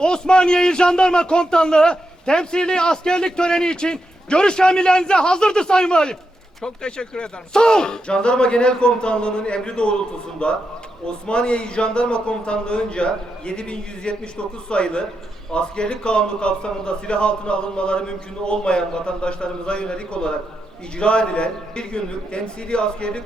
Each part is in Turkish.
Osmaniye İl Jandarma Komutanlığı temsili askerlik töreni için görüş emirlerinize hazırdır Sayın Valim. Çok teşekkür ederim. Sağ ol. Jandarma Genel Komutanlığı'nın emri doğrultusunda Osmaniye İl Jandarma Komutanlığı'nca 7179 sayılı askerlik kanunu kapsamında silah altına alınmaları mümkün olmayan vatandaşlarımıza yönelik olarak icra edilen bir günlük temsili askerlik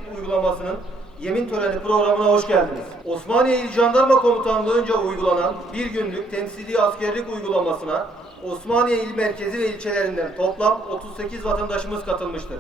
uygulamasının yemin töreni programına hoş geldiniz. Osmaniye İl Jandarma Komutanlığı'nca uygulanan bir günlük temsili askerlik uygulamasına Osmaniye İl merkezi ve ilçelerinden toplam 38 vatandaşımız katılmıştır.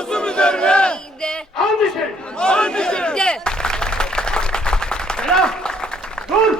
Namusum üzerine. And içerim. De. Selam. Dur.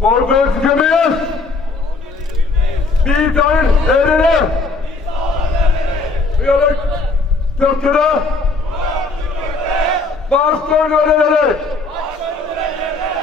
Korkuya tükemeyiz. Bir dair eline. Uyanık Türkleri. Başkan öneleri.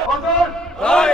Hazır.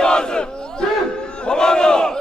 Oldu. Kim? Oldu.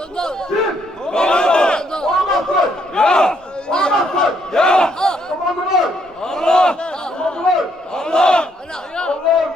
Kim? Oldu. Olmasın. Ya. Olmasın. Ya. Komandolar. Allah. Komandolar. Allah. Allah.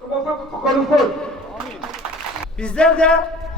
Komandolar. Komandolar. Bizler de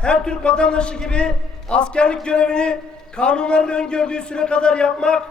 her Türk vatandaşı gibi askerlik görevini kanunların öngördüğü süre kadar yapmak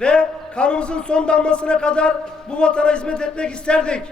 ve kanımızın son damlasına kadar bu vatana hizmet etmek isterdik.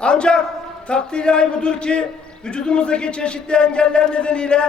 Ancak takdir ilahi budur ki vücudumuzdaki çeşitli engeller nedeniyle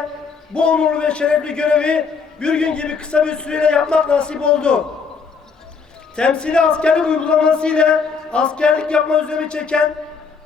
bu onurlu ve şerefli görevi bir gün gibi kısa bir süreyle yapmak nasip oldu. Temsili askerlik uygulaması ile askerlik yapma özlemi çeken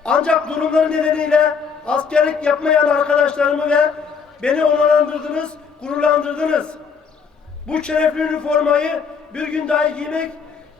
ancak durumları nedeniyle askerlik yapmayan arkadaşlarımı ve beni onurlandırdınız, gururlandırdınız. Bu şerefli üniformayı bir gün dahi giymek,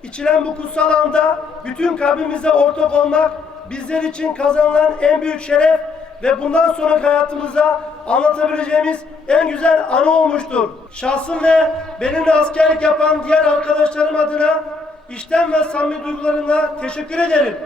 içilen bu kutsal anda bütün kalbimize ortak olmak bizler için kazanılan en büyük şeref ve bundan sonraki hayatımıza anlatabileceğimiz en güzel anı olmuştur. Şahsım ve benimle askerlik yapan diğer arkadaşlarım adına içten ve samimi duygularımla teşekkür ederim.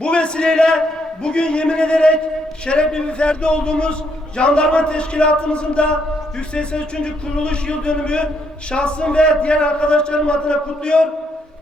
Bu vesileyle bugün yemin ederek şerefli bir ferdi olduğumuz jandarma teşkilatımızın da 183. kuruluş yıl dönümü şahsım ve diğer arkadaşlarım adına kutluyor.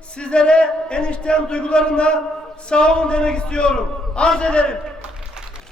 Sizlere en içten duygularımla sağ olun demek istiyorum. Arz ederim.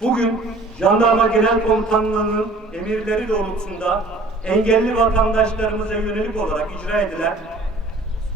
Bugün Jandarma Genel Komutanlığı'nın emirleri doğrultusunda engelli vatandaşlarımıza yönelik olarak icra edilen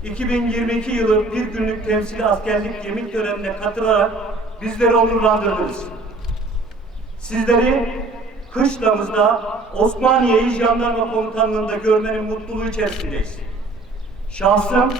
2022 yılı bir günlük temsili askerlik yemin törenine katılarak bizleri onurlandırdınız. Sizleri kışlamızda Osmaniye İl Jandarma Komutanlığı'nda görmenin mutluluğu içerisindeyiz. Şahsım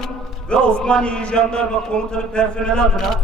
ve Osmaniye Jandarma Komutanı personeli adına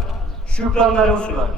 şükranlarımı sunarım.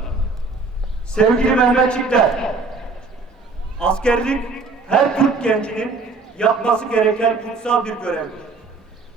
Sevgili Mehmetçikler, askerlik her Türk gencinin yapması gereken kutsal bir görevdir.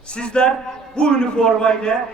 Sizler bu üniformayla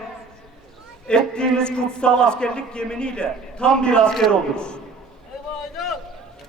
ettiğiniz kutsal askerlik yeminiyle tam bir asker oldunuz.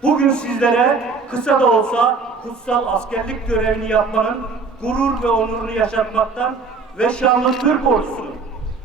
Bugün sizlere kısa da olsa kutsal askerlik görevini yapmanın gurur ve onurunu yaşatmaktan ve şanlı Türk ordusunun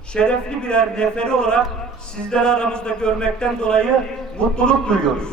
şerefli birer neferi olarak sizleri aramızda görmekten dolayı mutluluk duyuyoruz.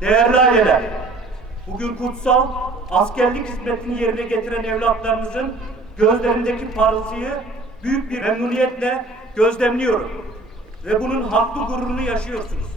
Değerli aileler, bugün kutsal askerlik hizmetini yerine getiren evlatlarınızın gözlerindeki parıltıyı büyük bir memnuniyetle gözlemliyorum. Ve bunun haklı gururunu yaşıyorsunuz.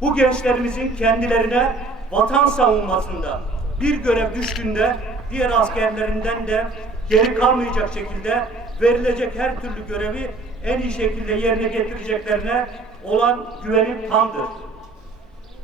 Bu gençlerimizin kendilerine vatan savunmasında bir görev düştüğünde diğer askerlerinden de geri kalmayacak şekilde verilecek her türlü görevi en iyi şekilde yerine getireceklerine olan güvenim tamdır.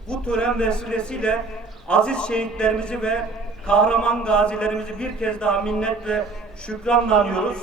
Bu tören vesilesiyle aziz şehitlerimizi ve kahraman gazilerimizi bir kez daha minnet ve şükranla anıyoruz.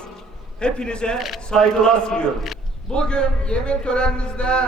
Hepinize saygılar sunuyorum. Bugün yemin törenimizde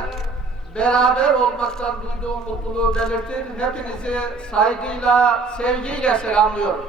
beraber olmaktan duyduğum mutluluğu belirtir. Hepinizi saygıyla, sevgiyle selamlıyorum.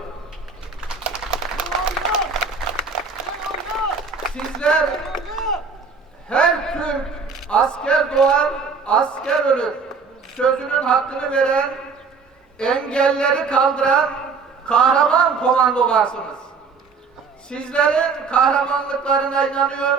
Sizler her Türk asker doğar, asker ölür. Sözünün hakkını veren, engelleri kaldıran kahraman komandolarsınız. Sizlerin kahramanlıklarına inanıyor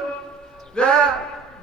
ve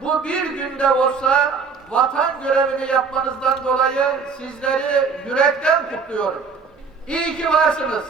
bu bir günde olsa vatan görevini yapmanızdan dolayı sizleri yürekten kutluyorum. İyi ki varsınız.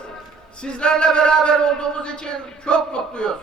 Sizlerle beraber olduğumuz için çok mutluyuz.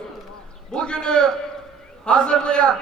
Bugünü hazırlayan,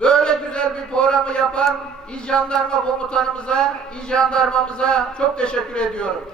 böyle güzel bir programı yapan İl Jandarma Komutanımıza, İl Jandarmamıza çok teşekkür ediyorum.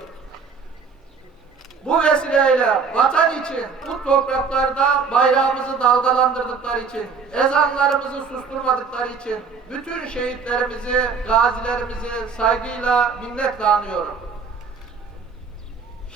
Bu vesileyle vatan için bu topraklarda bayrağımızı dalgalandırdıkları için, ezanlarımızı susturmadıkları için bütün şehitlerimizi, gazilerimizi saygıyla minnetle anıyorum.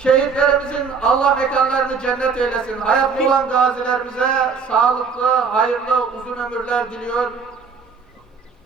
Şehitlerimizin Allah mekanlarını cennet eylesin. Hayatta olan gazilerimize sağlıklı, hayırlı, uzun ömürler diliyor.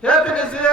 Hepinizi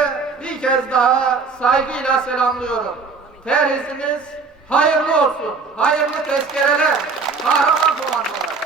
bir kez daha saygıyla selamlıyorum. Terhisiniz hayırlı olsun. Hayırlı tezkereler. Kahraman komandolar.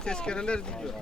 Tezkereler diliyorum.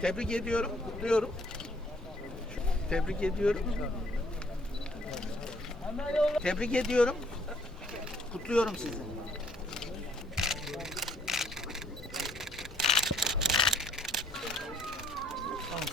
Tebrik ediyorum, kutluyorum. Tebrik ediyorum. Tebrik ediyorum. Kutluyorum sizi. Sayın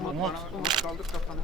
Valim tören sona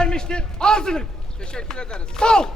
ermiştir. Ağzını. Teşekkür ederiz. Sağ ol.